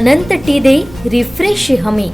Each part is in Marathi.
अनंत टी दे रिफ्रेश हमी.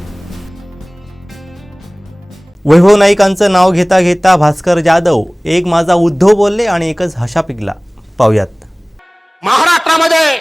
वैभव नाईकांचं नाव घेता घेता भास्कर जाधव एक माझा उद्धव बोलले आणि एकच हशा पिकला. पाहुयात. महाराष्ट्रामध्ये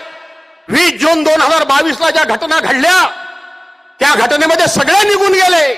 वीस जून दोन हजार बावीस ला ज्या घटना घडल्या त्या घटनेमध्ये सगळे निघून गेले.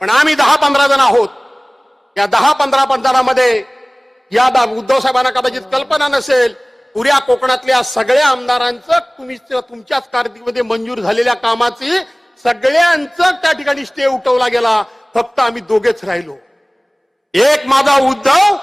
पण आम्ही दहा पंधरा जण आहोत. या दहा पंधरा जणांमध्ये या उद्धव साहेबांना कदाचित कल्पना नसेल पुऱ्या कोकणातल्या सगळ्या आमदारांचं तुम्ही तुमच्याच कारकिर्दीमध्ये मंजूर झालेल्या कामाची सगळ्यांचं त्या ठिकाणी स्टे उठवला गेला. फक्त आम्ही दोघेच राहिलो. एक माझा उद्धव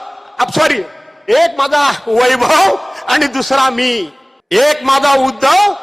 सॉरी एक माझा वैभव आणि दुसरा मी. एक माझा उद्धव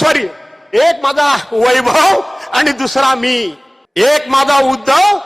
सॉरी एक माझा वैभव आणि दुसरा मी. एक माझा उद्धव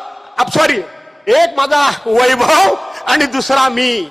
सॉरी एक माझा वैभव आणि दुसरा मी.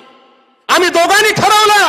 आम्ही दोघांनी ठरवलं.